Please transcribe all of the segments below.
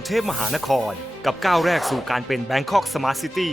งเทพมหานคร กับก้าวแรกสู่การเป็น Bangkok Smart City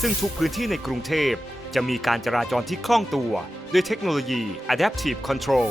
ซึ่งทุกพื้นที่ในกรุงเทพจะมีการจราจรที่คล่องตัว ด้วยเทคโนโลยี Adaptive Control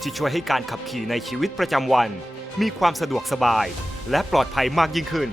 ที่ช่วยให้การขับขี่ในชีวิตประจำวัน มีความสะดวกสบาย และปลอดภัยมากยิ่งขึ้น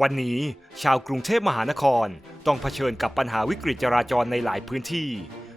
วันนี้ชาวกรุงเทพมหานครต้องเผชิญกับปัญหาวิกฤตจราจรในหลายพื้นที่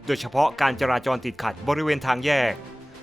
โดยเฉพาะการจราจรติดขัดบริเวณทางแยก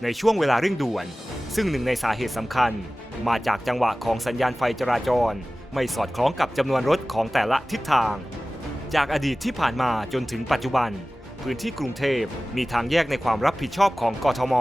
ในช่วงเวลาเร่งด่วน ซึ่งหนึ่งในสาเหตุสำคัญ มาจากจังหวะของสัญญาณไฟจราจร ไม่สอดคล้องกับจำนวนรถของแต่ละทิศทาง จากอดีตที่ผ่านมาจนถึงปัจจุบัน พื้นที่กรุงเทพมีทางแยกในความรับผิดชอบของกทม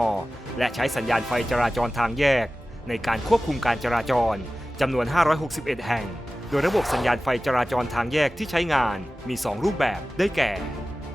และใช้สัญญาณไฟจราจรทางแยก ในการควบคุมการจราจรจำนวน 561 แห่ง โดยระบบสัญญาณไฟจราจรทางแยกที่ใช้งานมี 2 รูปแบบได้แก่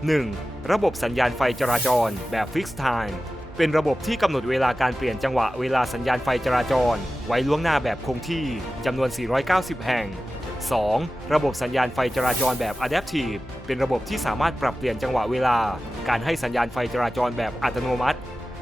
1. ระบบสัญญาณไฟจราจรแบบ Fixed Time เป็นระบบที่กำหนดเวลาการเปลี่ยนจังหวะเวลาสัญญาณไฟจราจร ไว้ล่วงหน้าแบบคงที่จำนวน 490 แห่ง 2. ระบบสัญญาณไฟจราจรแบบ Adaptive เป็นระบบที่สามารถปรับเปลี่ยนจังหวะเวลา การให้สัญญาณไฟจราจรแบบอัตโนมัติ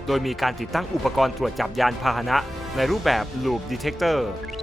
โดยมีการติดตั้งอุปกรณ์ตรวจจับยานพาหนะ ในรูปแบบ Loop Detector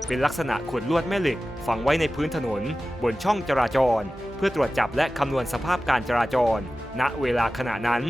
เป็นลักษณะขวดลวดแม่เหล็ก ฝังไว้ในพื้นถนน บนช่องจราจร เพื่อตรวจจับและคำนวณสภาพการจราจร ณเวลาขณะนั้น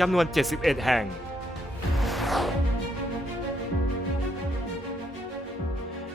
จำนวน 71 แห่ง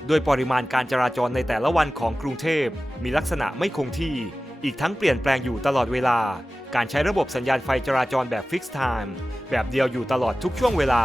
โดยปริมาณการจราจรในแต่ละวันของกรุงเทพมีลักษณะไม่คงที่ อีกทั้งเปลี่ยนแปลงอยู่ตลอดเวลา การใช้ระบบสัญญาณไฟจราจรแบบ Fixed Time แบบเดียวอยู่ตลอดทุกช่วงเวลา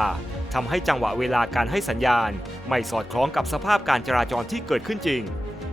ทำให้จังหวะเวลาการให้สัญญาณ ไม่สอดคล้องกับสภาพการจราจรที่เกิดขึ้นจริง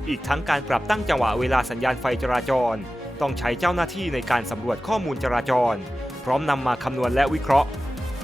อีกทั้งการปรับตั้งจังหวะเวลาสัญญาณไฟจราจร ต้องใช้เจ้าหน้าที่ในการสำรวจข้อมูลจราจร พร้อมนำมาคำนวณและวิเคราะห์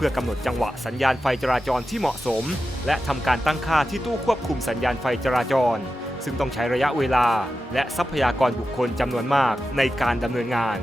พื่อกำหนดจังหวะสัญญาณไฟจราจรที่เหมาะสม และทำการตั้งค่าที่ตู้ควบคุมสัญญาณไฟจราจร ซึ่งต้องใช้ระยะเวลา และทรัพยากรบุคคลจำนวนมากในการดำเนินงาน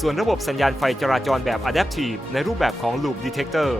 ส่วนระบบสัญญาณไฟจราจรแบบ Adaptive ในรูปแบบของ Loop Detector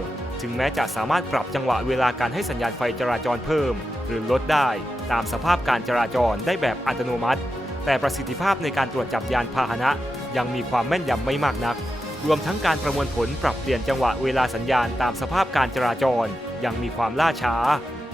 ถึงแม้จะสามารถปรับจังหวะเวลาการให้สัญญาณไฟจราจรเพิ่ม หรือลดได้ตามสภาพการจราจรได้แบบอัตโนมัติ แต่ประสิทธิภาพในการตรวจจับยานพาหนะ ยังมีความแม่นยำไม่มากนัก รวมทั้งการประมวลผลปรับเปลี่ยนจังหวะเวลาสัญญาณตามสภาพการจราจร ยังมีความล่าช้า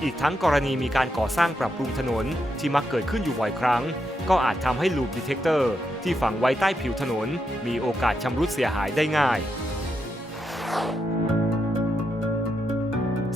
อีกทั้งกรณีมีการก่อสร้างปรับปรุงถนนที่มักเกิดขึ้นอยู่บ่อยครั้ง ก็อาจทำให้ลูปดีเทคเตอร์ที่ฝังไว้ใต้ผิวถนน มีโอกาสชำรุดเสียหายได้ง่าย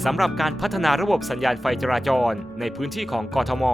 สำหรับการพัฒนาระบบสัญญาณไฟจราจร ในพื้นที่ของกทม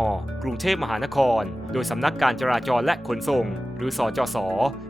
กรุงเทพมหานคร โดยสำนักการจราจรและขนส่ง หรือสอจส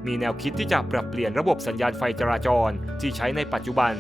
มีแนวคิดที่จะปรับเปลี่ยนระบบสัญญาณไฟจราจรที่ใช้ในปัจจุบัน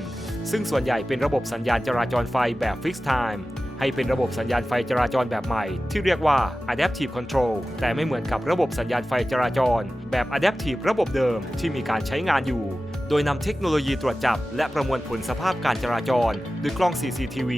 ซึ่งส่วนใหญ่เป็นระบบสัญญาณจราจรไฟแบบ Fixed Time ให้เป็นระบบสัญญาณไฟจราจรแบบใหม่ ที่เรียกว่า Adaptive Control แต่ไม่เหมือนกับระบบสัญญาณไฟจราจร แบบ Adaptive ระบบเดิมที่มีการใช้งานอยู่ โดยนำเทคโนโลยีตรวจจับ และประมวลผลสภาพการจราจรด้วยกล้อง CCTV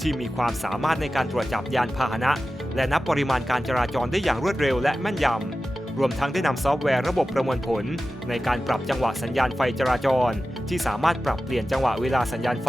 ที่มีความสามารถในการตรวจจับยานพาหนะ และนับปริมาณการจราจรได้อย่างรวดเร็วและแม่นยำ รวมทั้งได้นำซอฟต์แวร์ระบบประมวลผล ในการปรับจังหวะสัญญาณไฟจราจร ที่สามารถปรับเปลี่ยนจังหวะเวลาสัญญาณไฟ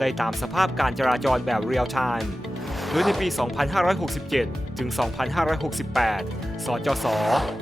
ได้ตามสภาพการจราจรแบบเรียลไทม์โดยในปี 2567 ถึง 2568 สจส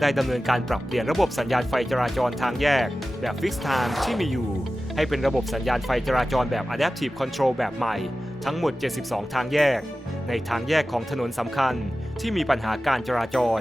ได้ดำเนินการปรับเปลี่ยนระบบสัญญาณไฟจราจรทางแยก แบบ Fixed Time ที่มีอยู่ ให้เป็นระบบสัญญาณไฟจราจรแบบ Adaptive Control แบบใหม่ ทั้งหมด 72 ทางแยก ในทางแยกของถนนสำคัญที่มีปัญหาการจราจร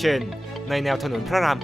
เช่น ในแนวถนนพระราม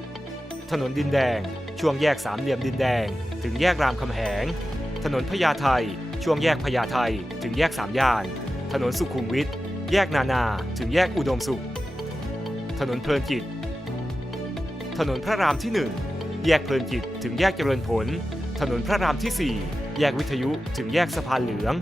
9 ถนนดินแดง ช่วงแยกสามเหลี่ยมดินแดง ถึงแยกรามคำแหง ถนนพญาไทช่วงแยกพญาไทถึงแยกสามย่าน ถนนสุขุมวิทแยกนานาถึงแยกอุดมสุข ถนนเพลินจิต ถนนพระรามที่ 1 แยกเพลินจิตถึงแยกเจริญผล ถนนพระรามที่ 4 แยกวิทยุถึงแยกสะพานเหลือง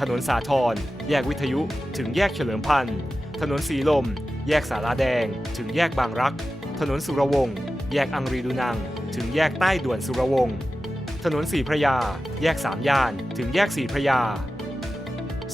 ถนนสาทรแยกวิทยุถึงแยกเฉลิมพันธ์ถนนสีลม แยกสาราแดง ถึงแยกบางรัก ถนนสุรวงศ์แยกอังรีดูนัง ถึงแยกใต้ด่วนสุรวงศ์ถนนสีพระยา แยกสามย่าน ถึงแยกสีพระยา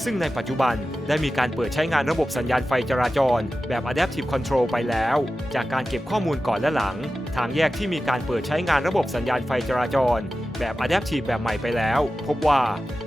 ซึ่งในปัจจุบันได้มีการเปิดใช้งานระบบสัญญาณไฟจราจร แบบ Adaptive Control ไปแล้ว จากการเก็บข้อมูลก่อนและหลัง ทางแยกที่มีการเปิดใช้งานระบบสัญญาณไฟจราจร แบบ Adaptive แบบใหม่ไปแล้ว พบว่า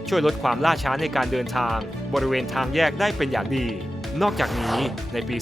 ช่วยลดความล่าช้าในการเดินทาง บริเวณทางแยกได้เป็นอย่างดี นอกจากนี้ในปี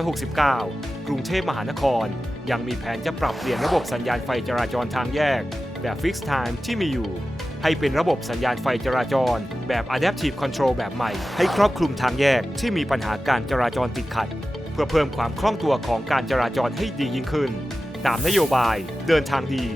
2569 กรุงเทพมหานคร ยังมีแผนจะปรับเปลี่ยนระบบสัญญาณไฟจราจรทางแยก แบบ Fixed Time ที่มีอยู่ ให้เป็นระบบสัญญาณไฟจราจร แบบ Adaptive Control แบบใหม่ ให้ครอบคลุมทางแยกที่มีปัญหาการจราจรติดขัด เพื่อเพิ่มความคล่องตัวของการจราจรให้ดียิ่งขึ้น ตามนโยบายเดินทางดี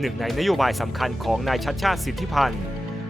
หนึ่งในนโยบายสำคัญของนายชัดชาติสิทธิพันธ์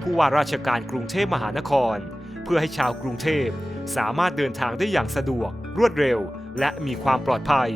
ผู้ว่าราชการกรุงเทพมหานคร เพื่อให้ชาวกรุงเทพ สามารถเดินทางได้อย่างสะดวก รวดเร็ว และมีความปลอดภัย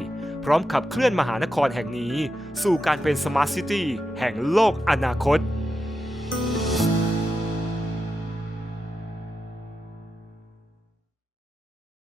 พร้อมขับเคลื่อนมหานครแห่งนี้ สู่การเป็นสมาร์ทซิตี้แห่งโลกอนาคต